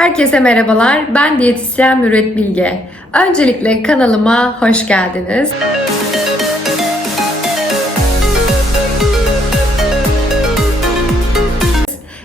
Herkese merhabalar. Ben diyetisyen Mürvet Bilge. Öncelikle kanalıma hoş geldiniz.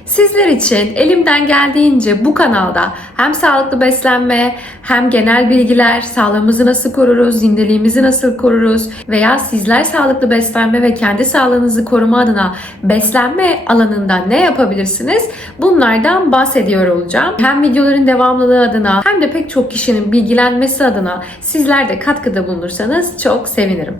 Sizler için elimden geldiğince bu kanalda hem sağlıklı beslenme hem genel bilgiler, sağlığımızı nasıl koruruz, zindeliğimizi nasıl koruruz veya sizler sağlıklı beslenme ve kendi sağlığınızı koruma adına beslenme alanında ne yapabilirsiniz? Bunlardan bahsediyor olacağım. Hem videoların devamlılığı adına hem de pek çok kişinin bilgilenmesi adına sizler de katkıda bulunursanız çok sevinirim.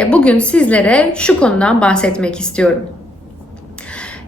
E, Bugün sizlere şu konudan bahsetmek istiyorum.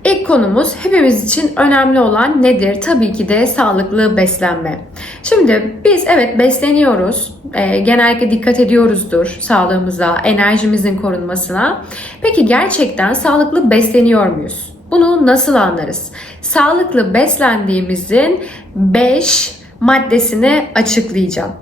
İlk konumuz hepimiz için önemli olan nedir? Tabii ki de sağlıklı beslenme. Şimdi biz evet besleniyoruz. E, genellikle dikkat ediyoruzdur sağlığımıza, enerjimizin korunmasına. Peki gerçekten sağlıklı besleniyor muyuz? Bunu nasıl anlarız? Sağlıklı beslendiğimizin 5 maddesini açıklayacağım.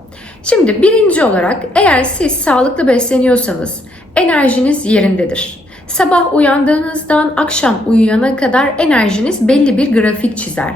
Şimdi birinci olarak eğer siz sağlıklı besleniyorsanız enerjiniz yerindedir. Sabah uyandığınızdan akşam uyuyana kadar enerjiniz belli bir grafik çizer.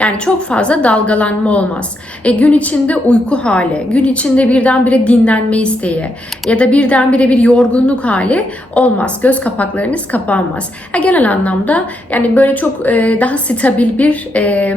Yani çok fazla dalgalanma olmaz. E, gün içinde uyku hali, gün içinde birdenbire dinlenme isteği ya da birdenbire bir yorgunluk hali olmaz. Göz kapaklarınız kapanmaz. Ha, genel anlamda yani böyle çok e, daha stabil bir e,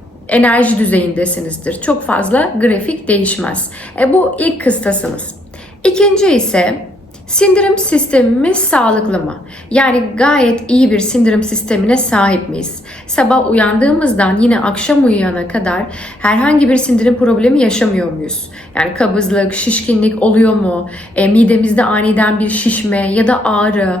enerji düzeyindesinizdir. Çok fazla grafik değişmez. E, bu ilk kıstasınız. İkinci ise Sindirim sistemimiz sağlıklı mı? Yani gayet iyi bir sindirim sistemine sahip miyiz? Sabah uyandığımızdan yine akşam uyuyana kadar herhangi bir sindirim problemi yaşamıyor muyuz? Yani kabızlık, şişkinlik oluyor mu? E, midemizde aniden bir şişme ya da ağrı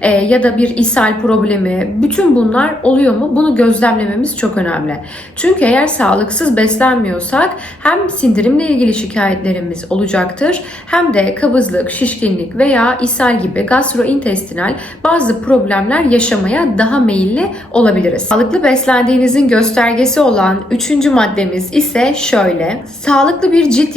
e, ya da bir ishal problemi bütün bunlar oluyor mu? Bunu gözlemlememiz çok önemli. Çünkü eğer sağlıksız beslenmiyorsak hem sindirimle ilgili şikayetlerimiz olacaktır hem de kabızlık, şişkinlik veya veya ishal gibi gastrointestinal bazı problemler yaşamaya daha meyilli olabiliriz. Sağlıklı beslendiğinizin göstergesi olan üçüncü maddemiz ise şöyle. Sağlıklı bir cilt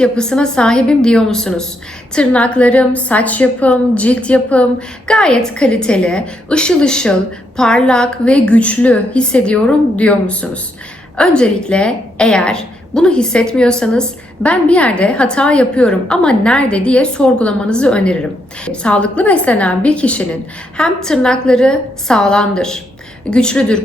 yapısına sahibim diyor musunuz? Tırnaklarım, saç yapım, cilt yapım gayet kaliteli, ışıl ışıl, parlak ve güçlü hissediyorum diyor musunuz? Öncelikle eğer bunu hissetmiyorsanız ben bir yerde hata yapıyorum ama nerede diye sorgulamanızı öneririm. Sağlıklı beslenen bir kişinin hem tırnakları sağlamdır, güçlüdür,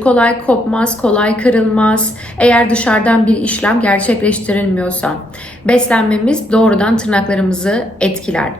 kolay kopmaz, kolay kırılmaz. Eğer dışarıdan bir işlem gerçekleştirilmiyorsa beslenmemiz doğrudan tırnaklarımızı etkiler.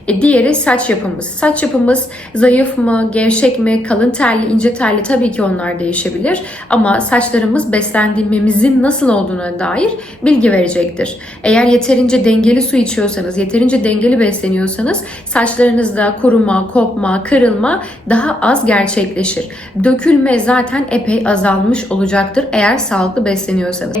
E, diğeri saç yapımız. Saç yapımız zayıf mı, gevşek mi, kalın telli, ince telli tabii ki onlar değişebilir. Ama saçlarımız beslendiğimizin nasıl olduğuna dair bilgi verecektir. Eğer yeterince dengeli su içiyorsanız, yeterince dengeli besleniyorsanız saçlarınızda kuruma, kopma, kırılma daha az gerçekleşir. Dökülme zaten epey azalmış olacaktır eğer sağlıklı besleniyorsanız.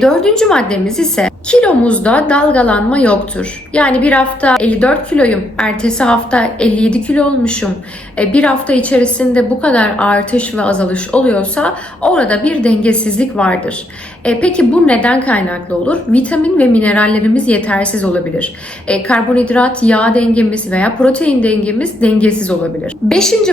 Dördüncü maddemiz ise kilomuzda dalgalanma yoktur. Yani bir hafta 54 kiloyum, ertesi hafta 57 kilo olmuşum. E, bir hafta içerisinde bu kadar artış ve azalış oluyorsa orada bir dengesizlik vardır. E, peki bu neden kaynaklı olur? Vitamin ve minerallerimiz yetersiz olabilir. E, karbonhidrat, yağ dengemiz veya protein dengemiz dengesiz olabilir. Beşinci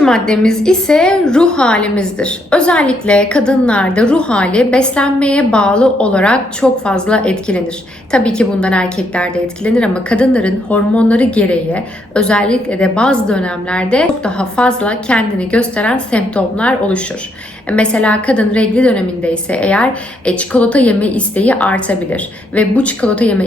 maddemiz ise ruh halimizdir. Özellikle kadınlarda ruh hali beslenmeye bağlı olarak çok fazla etkilenir. Tabii ki bundan erkekler de etkilenir ama kadınların hormonları gereği özellikle de bazı dönemlerde çok daha fazla kendini gösteren semptomlar oluşur. Mesela kadın regli dönemindeyse eğer e, çikolata yeme isteği artabilir ve bu çikolata yeme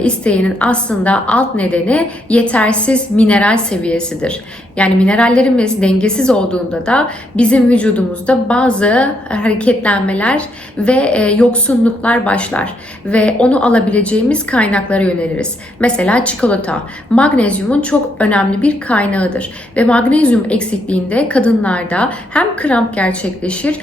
isteğinin aslında alt nedeni yetersiz mineral seviyesidir. Yani minerallerimiz dengesiz olduğunda da bizim vücudumuzda bazı hareketlenmeler ve e, yoksunluklar başlar ve onu alabileceğimiz kaynaklara yöneliriz. Mesela çikolata magnezyumun çok önemli bir kaynağıdır ve magnezyum eksikliğinde kadınlarda hem kramp gerçekleşir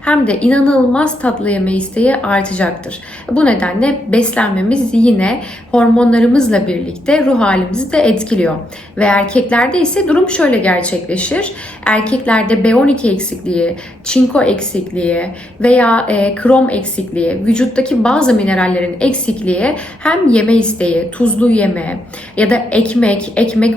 hem de inanılmaz tatlı yeme isteği artacaktır. Bu nedenle beslenmemiz yine hormonlarımızla birlikte ruh halimizi de etkiliyor. Ve erkeklerde ise durum şöyle gerçekleşir. Erkeklerde B12 eksikliği, çinko eksikliği veya e, krom eksikliği, vücuttaki bazı minerallerin eksikliği hem yeme isteği, tuzlu yeme ya da ekmek, ekmek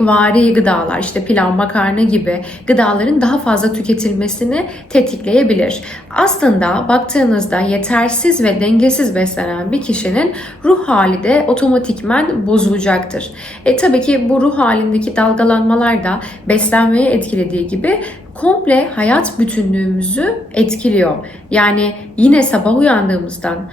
vari gıdalar işte pilav, makarna gibi gıdaların daha fazla tüketilmesini tetikleyebilir. Aslında baktığınızda yetersiz ve dengesiz beslenen bir kişinin ruh hali de otomatikmen bozulacaktır. E tabii ki bu ruh halindeki dalgalanmalar da beslenmeyi etkilediği gibi komple hayat bütünlüğümüzü etkiliyor. Yani yine sabah uyandığımızdan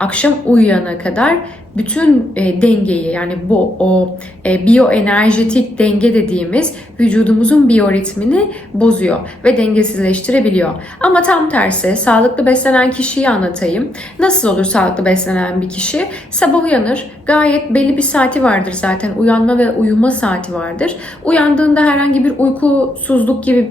akşam uyuyana kadar bütün e, dengeyi yani bu o e, biyoenerjetik denge dediğimiz vücudumuzun biyoritmini bozuyor ve dengesizleştirebiliyor. Ama tam tersi sağlıklı beslenen kişiyi anlatayım. Nasıl olur sağlıklı beslenen bir kişi? Sabah uyanır. Gayet belli bir saati vardır zaten. Uyanma ve uyuma saati vardır. Uyandığında herhangi bir uykusuzluk gibi bir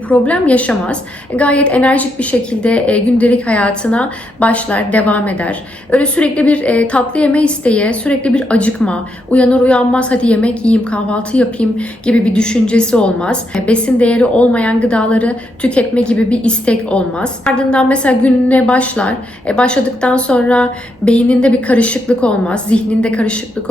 problem yaşamaz. Gayet enerjik bir şekilde e, gündelik hayatına başlar, devam eder. Öyle sürekli bir e, tatlı yeme isteği, sürekli bir acıkma, uyanır uyanmaz hadi yemek yiyeyim, kahvaltı yapayım gibi bir düşüncesi olmaz. E, besin değeri olmayan gıdaları tüketme gibi bir istek olmaz. Ardından mesela gününe başlar. Başladıktan sonra beyninde bir karışıklık olmaz, zihninde karışıklık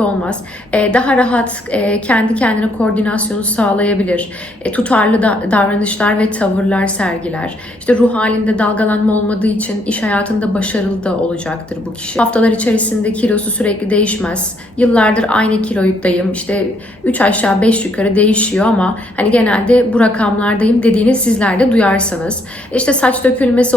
olmaz. Daha rahat kendi kendine koordinasyonu sağlayabilir. Tutarlı da, davranışlar ve tavırlar sergiler. İşte ruh halinde dalgalanma olmadığı için iş hayatında başarılı da olacaktır bu kişi. Haftalar içerisinde kilosu sürekli değişmez. Yıllardır aynı kiloydayım. İşte 3 aşağı 5 yukarı değişiyor ama hani genelde bu rakamlardayım dediğini sizler de duyarsanız. İşte saç dökülmesi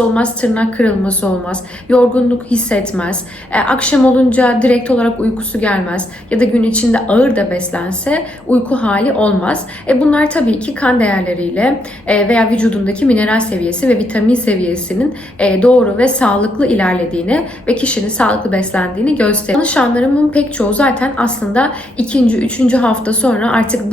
olmaz, tırnak kırılması olmaz, yorgunluk hissetmez. E, akşam olunca direkt olarak uykusu gelmez ya da gün içinde ağır da beslense uyku hali olmaz. E, bunlar tabii ki kan değerleriyle e, veya vücudundaki mineral seviyesi ve vitamin seviyesinin e, doğru ve sağlıklı ilerlediğini ve kişinin sağlıklı beslendiğini gösteriyor. Danışanlarımın pek çoğu zaten aslında ikinci, üçüncü hafta sonra artık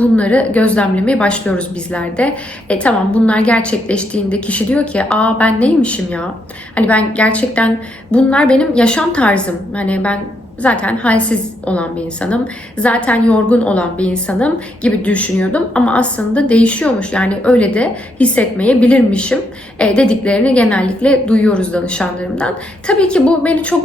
bunları gözlemlemeye başlıyoruz bizler de. E, tamam bunlar gerçekleştiğinde kişi diyor ki aa ben neymişim ya? Hani ben gerçekten bunlar benim yaşam tarzım. Hani ben zaten halsiz olan bir insanım. Zaten yorgun olan bir insanım gibi düşünüyordum. Ama aslında değişiyormuş. Yani öyle de hissetmeyebilirmişim e, dediklerini genellikle duyuyoruz danışanlarımdan. Tabii ki bu beni çok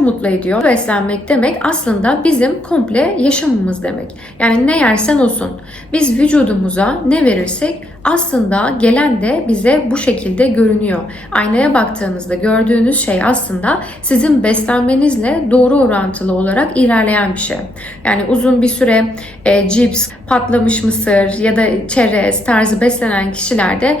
mutlu ediyor. Beslenmek demek aslında bizim komple yaşamımız demek. Yani ne yersen olsun. Biz vücudumuza ne verirsek aslında gelen de bize bu şekilde görünüyor. Aynaya baktığınızda gördüğünüz şey aslında sizin beslenmenizle doğru orantılı olarak ilerleyen bir şey. Yani uzun bir süre e, cips, patlamış mısır ya da çerez tarzı beslenen kişilerde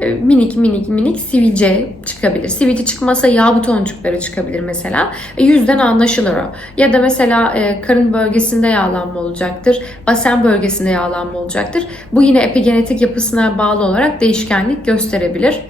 e, minik minik minik sivilce çıkabilir. Sivilce çıkmasa yağ butoncukları çıkabilir mesela. E, yüzden anlaşılır o. Ya da mesela e, karın bölgesinde yağlanma olacaktır. Basen bölgesinde yağlanma olacaktır. Bu yine epigenetik yapısına bağlı olarak değişkenlik gösterebilir.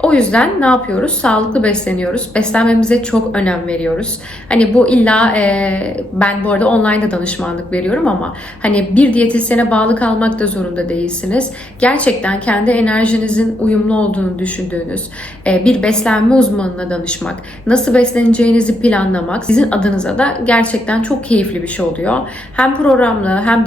O yüzden ne yapıyoruz? Sağlıklı besleniyoruz. Beslenmemize çok önem veriyoruz. Hani bu illa e, ben bu arada online'da danışmanlık veriyorum ama hani bir diyetisyene bağlı kalmak da zorunda değilsiniz. Gerçekten kendi enerjinizin uyumlu olduğunu düşündüğünüz e, bir beslenme uzmanına danışmak, nasıl besleneceğinizi planlamak sizin adınıza da gerçekten çok keyifli bir şey oluyor. Hem programlı hem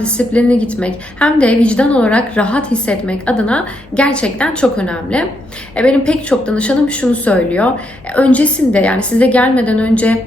disiplinli gitmek hem de vicdan olarak rahat hissetmek adına gerçekten çok önemli. E, benim pek çok danışanım şunu söylüyor. E, öncesinde yani size gelmeden önce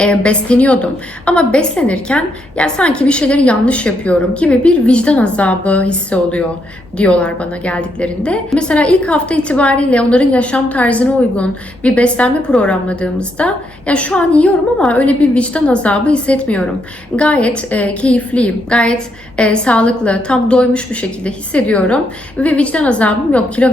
e, besleniyordum. Ama beslenirken yani sanki bir şeyleri yanlış yapıyorum gibi bir vicdan azabı hissi oluyor diyorlar bana geldiklerinde. Mesela ilk hafta itibariyle onların yaşam tarzına uygun bir beslenme programladığımızda ya şu an yiyorum ama öyle bir vicdan azabı hissetmiyorum. Gayet e, keyifliyim. Gayet e, sağlıklı, tam doymuş bir şekilde hissediyorum ve vicdan azabım yok. Kilo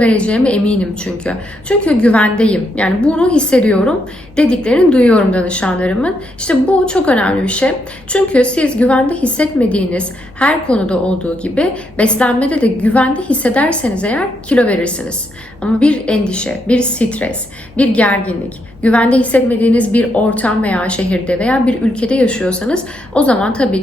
vereceğime eminim çünkü. Çünkü güvendeyim. Yani bunu hissediyorum dediklerini duyuyorum danışanlarımın. İşte bu çok önemli bir şey. Çünkü siz güvende hissetmediğiniz her konuda olduğu gibi beslenmede de güvende hissederseniz eğer kilo verirsiniz. Ama bir endişe, bir stres, bir gerginlik, güvende hissetmediğiniz bir ortam veya şehirde veya bir ülkede yaşıyorsanız o zaman tabii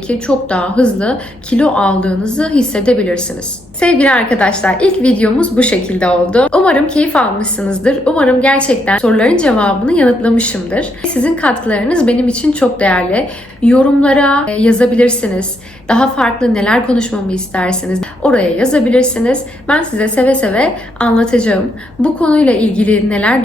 ki çok daha hızlı kilo aldığınızı hissedebilirsiniz. Sevgili arkadaşlar ilk videomuz bu şekilde oldu. Umarım keyif almışsınızdır. Umarım gerçekten soruların cevabını yanıtlamışımdır. Sizin katkılarınız benim için çok değerli. Yorumlara e, yazabilirsiniz. Daha farklı neler konuşmamı istersiniz oraya yazabilirsiniz. Ben size seve seve anlatacağım. Bu konuyla ilgili neler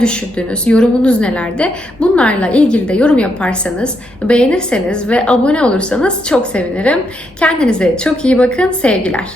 düşündünüz, yorumunuz nelerde? Bunlarla ilgili de yorum yaparsanız, beğenirseniz ve abone olursanız çok sevinirim. Kendinize çok iyi bakın. Sevgiler.